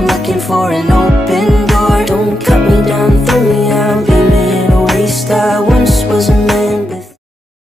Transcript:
I'm looking for an